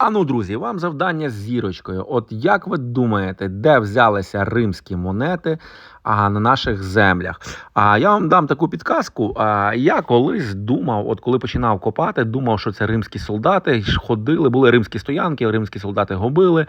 А ну, друзі, вам завдання з зірочкою. От як ви думаєте, де взялися римські монети а, на наших землях? А я вам дам таку підказку. А, я колись думав, от коли починав копати, думав, що це римські солдати ходили, були римські стоянки, римські солдати губили,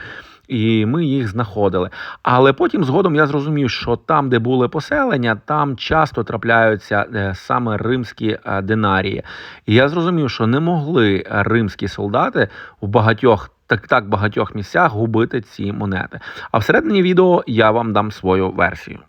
і ми їх знаходили. Але потім згодом я зрозумів, що там, де були поселення, там часто трапляються е, саме римські е, динарії. І я зрозумів, що не могли римські солдати в багатьох так так багатьох місцях губити ці монети. А всередині відео я вам дам свою версію.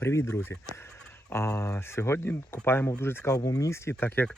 Привіт, друзі! А, сьогодні копаємо в дуже цікавому місті, так як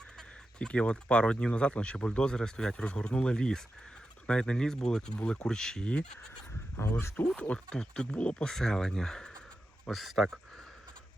тільки от пару днів назад ще бульдозери стоять, розгорнули ліс. Тут навіть не ліс були, тут були курчі. А ось тут, от тут, тут було поселення. Ось так.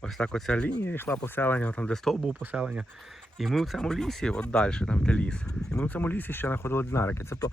Ось так оця лінія йшла поселення, там де стовп був поселення. І ми в цьому лісі, от далі, там де ліс. І ми в цьому лісі ще знаходили динарики. Тобто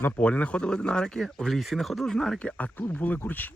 на полі знаходили динарики, в лісі знаходили динарики, а тут були курчі.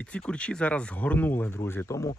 І ці курчі зараз згорнули, друзі. Тому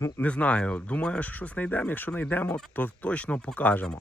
ну не знаю. Думаю, що щось знайдемо. Якщо знайдемо, то точно покажемо.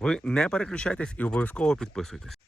Ви не переключайтесь і обов'язково підписуйтесь.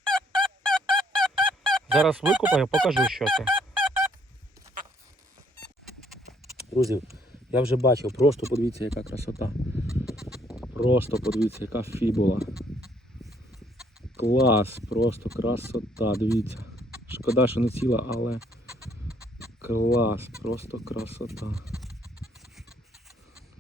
Зараз викопаю, покажу, що це. Друзі, я вже бачив, просто подивіться, яка красота. Просто подивіться, яка фібула. Клас, просто красота, дивіться. Шкода, що не ціла, але клас, просто красота.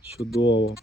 Чудово.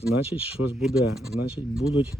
Значить, щось буде. Значить, будуть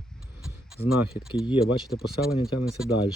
знахідки. Є, бачите, поселення тягнеться далі.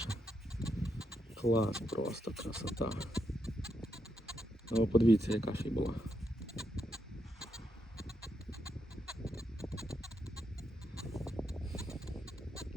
Клас, просто красота. Ну, подивіться, яка фібула.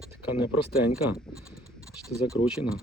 Така непростенька. Чи закручена.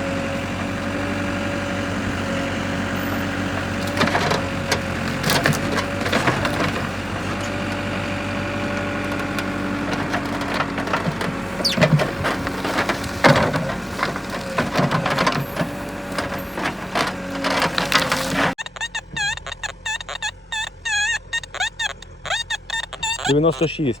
Дев'яносто шість.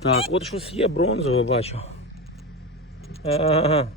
Так, от щось є бронзове, бачу. Ага.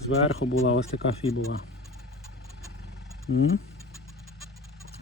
Зверху була ось така фібула.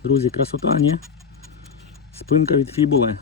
Друзі, красота, ні? Спинка від фібули.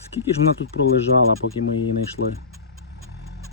Скільки ж вона тут пролежала, поки ми її знайшли?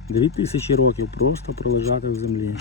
Дві тисячі років просто пролежати в землі.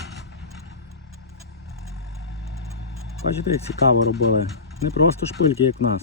Бачите, як цікаво робили. Не просто шпильки, як в нас.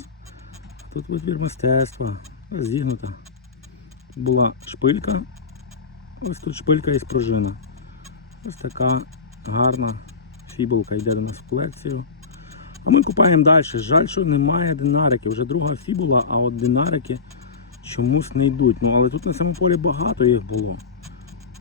Тут витвір мистецтва, зігнута. Була шпилька, ось тут шпилька і пружина. Ось така гарна фібулка йде до нас в колекцію. А ми купаємо далі. Жаль, що немає динарики. Вже друга фібула, а от динарики чомусь не йдуть. Ну, але тут на цьому полі багато їх було.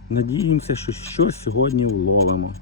Надіємося, що щось сьогодні вловимо.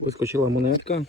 Вискочила монетка.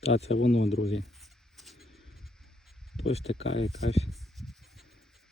Та це воно, друзі. Ось така якась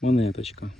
монеточка.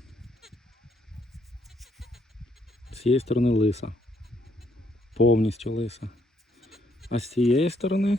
З цієї сторони лиса. Повністю лиса. А з цієї сторони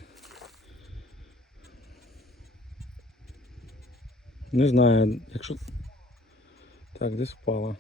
не знаю, якщо... Так, десь впала.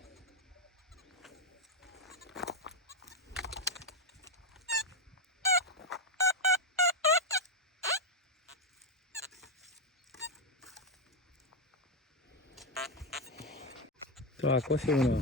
Так, ось і вона.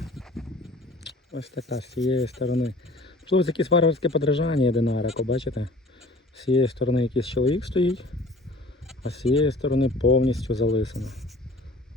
Ось така з цієї сторони. Можливо, якесь варварське подражання динарику, бачите? З цієї сторони якийсь чоловік стоїть, а з цієї сторони повністю залисана.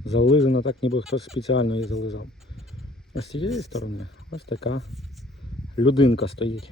Зализана так, ніби хтось спеціально її зализав. А з цієї сторони ось така людинка стоїть.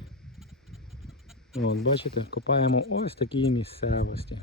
От, бачите, копаємо ось такі місцевості.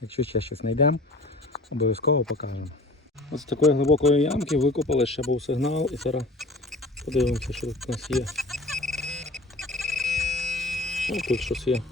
Якщо ще щось знайдемо, обов'язково покажемо. З такої глибокої ямки викопали, ще був сигнал і зараз подивимося, що тут у нас є. Ну, Тут щось є.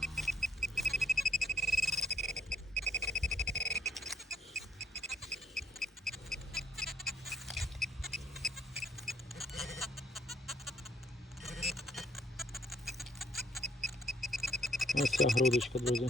Ось ця грудочка, друзі.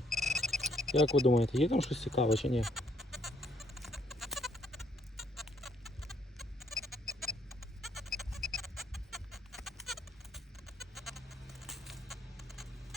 Як ви думаєте, є там щось цікаве чи ні?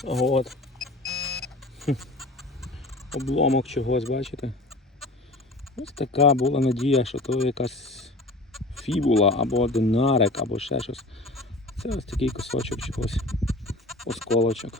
От. Обломок чогось, бачите? Ось така була надія, що то якась фібула або динарик, або ще щось. Це ось такий кусочок чогось. Осколочок.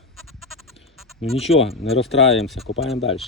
Ну нічого, не розстраємося, копаємо далі.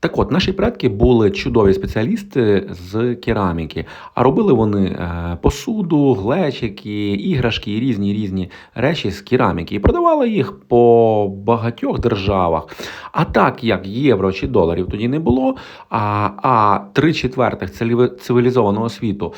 Так от, наші предки були чудові спеціалісти з кераміки, а робили вони е, посуду, глечики, іграшки і різні різні речі з кераміки. І продавали їх по багатьох державах. А так як євро чи доларів тоді не було, а, а три четвертих цивілізованого світу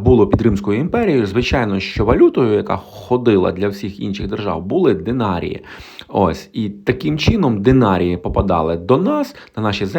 було під Римською імперією, звичайно, що валютою, яка ходила для всіх інших держав, були динарії. Ось і таким чином динарії попадали до нас на наші землі,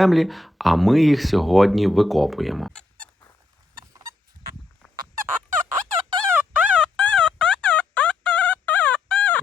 а ми їх сьогодні викопуємо.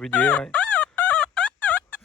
VDI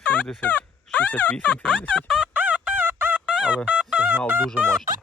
70, 68, 70. Але сигнал дуже мощний.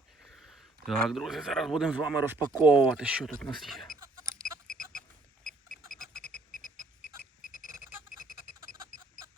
Так, друзі, зараз будемо з вами розпаковувати, що тут у нас є.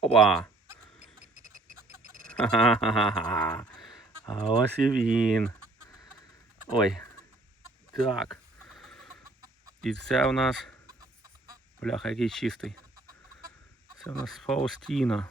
Опа! Ха-ха-ха-ха. А ось і він. Ой. Так. І це у нас. Бляха, який чистий. Це у нас Фаустіна.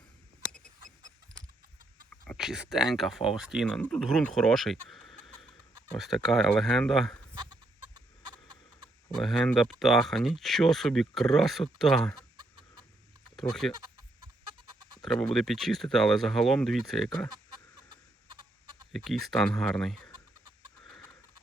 Чистенька Фаустіна. Ну тут ґрунт хороший. Ось така легенда. Легенда птаха. Нічого собі, красота. Трохи треба буде підчистити, але загалом дивіться, яка, який стан гарний.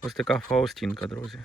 Ось така фаустінка, друзі.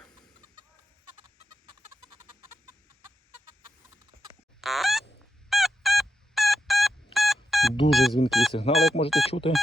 Дуже дзвінкий сигнал, як можете чути.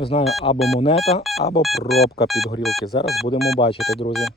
Не знаю, або монета, або пробка під горілки. Зараз будемо бачити, друзі.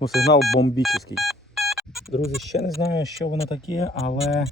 Ну, сигнал бомбічний. Друзі, ще не знаю, що воно таке, але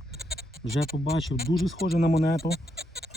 вже побачив дуже схоже на монету.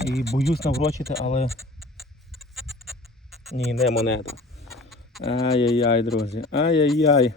І боюсь наврочити, але. Ні, не монета. Ай-яй-яй, друзі. Ай-яй-яй.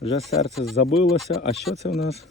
Вже серце забилося. А що це в нас?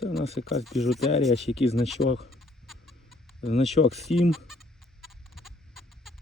Це у нас якась біжутерія чи якийсь значок. Значок 7.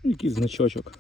Ну, Якийсь значочок.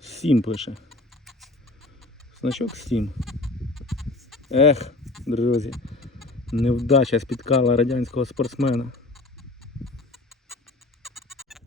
7 пише. Значок 7. Ех, друзі. Невдача спіткала радянського спортсмена.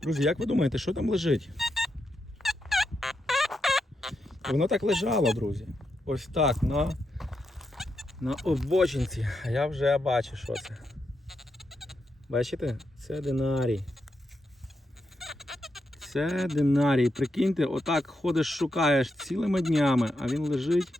Друзі, як ви думаєте, що там лежить? Воно так лежало, друзі. Ось так, на на обочинці, а я вже бачу, що це. Бачите? Це динарій. Це динарій. Прикиньте, отак ходиш, шукаєш цілими днями, а він лежить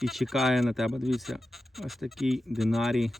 і чекає на тебе. Дивіться, ось такий динарій.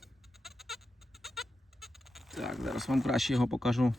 Так, зараз вам краще його покажу.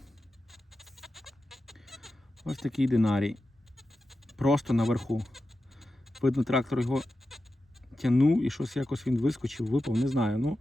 Ось такий динарій. Просто наверху. Видно, трактор його тягнув і щось якось він вискочив, випав, не знаю. Ну,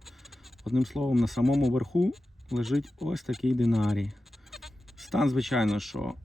одним словом, на самому верху лежить ось такий динарій. Стан, звичайно, що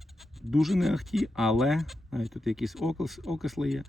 дуже не але навіть тут якісь окисли є.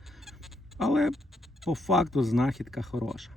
Але по факту знахідка хороша.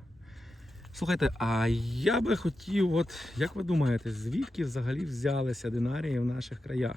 Слухайте, а я би хотів, от як ви думаєте, звідки взагалі взялися динарії в наших краях?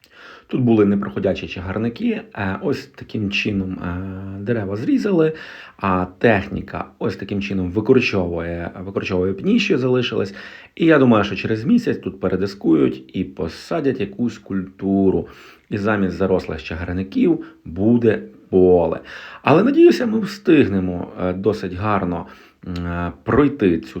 Тут були непроходячі чагарники. е, Ось таким чином е, дерева зрізали, а техніка ось таким чином викорчовує, викорчовує пні, що залишились. І я думаю, що через місяць тут передискують і посадять якусь культуру. І замість зарослих чагарників буде поле. Але надіюся, ми встигнемо е, досить гарно е, пройти цю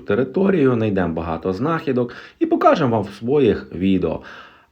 територію, знайдемо багато знахідок і покажемо вам в своїх відео.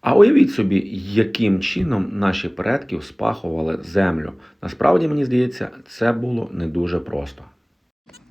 А уявіть собі, яким чином наші предки спахували землю. Насправді, мені здається, це було не дуже просто.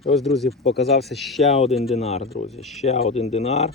Ось, друзі, показався ще один динар, друзі. Ще один динар.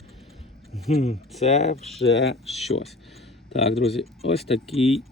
Це вже щось. Так, друзі, ось такий,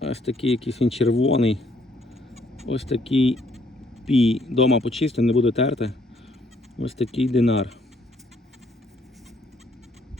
ось такий якийсь він червоний. Ось такий пій. Дома почисти, не буду терти. Ось такий динар.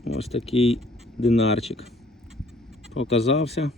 Ось такий динарчик. Показався.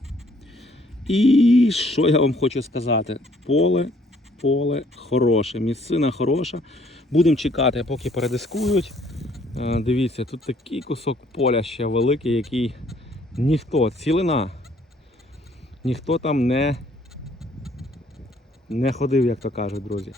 І що я вам хочу сказати? Поле, поле хороше, місцина хороша. Будемо чекати, поки передискують. Е, Дивіться, тут такий кусок поля ще великий, який ніхто, цілина. Ніхто там не, не ходив, як то кажуть, друзі.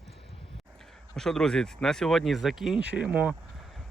Ну що, друзі, на сьогодні закінчуємо.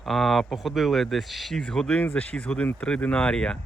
А, походили десь 6 годин, за 6 годин 3 динарія.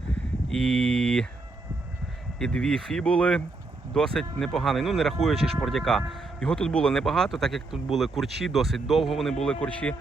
І, і дві фібули досить непоганий. Ну, не рахуючи шпордяка. Його тут було небагато, так як тут були курчі, досить довго вони були курчі.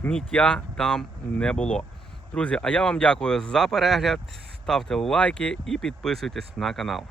Сміття там не було. Друзі, а я вам дякую за перегляд. Ставте лайки і підписуйтесь на канал.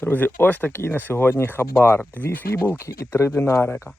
Друзі, ось такий на сьогодні хабар. Дві фібулки і три динарика.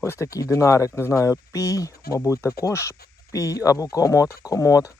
Ось такий динарик, не знаю, пій, мабуть, також пій або комод, комод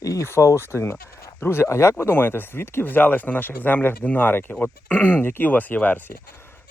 і Фаустина. Друзі, а як ви думаєте, звідки взялись на наших землях динарики? От які у вас є версії?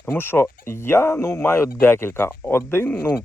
Тому що я ну, маю декілька. Один, ну,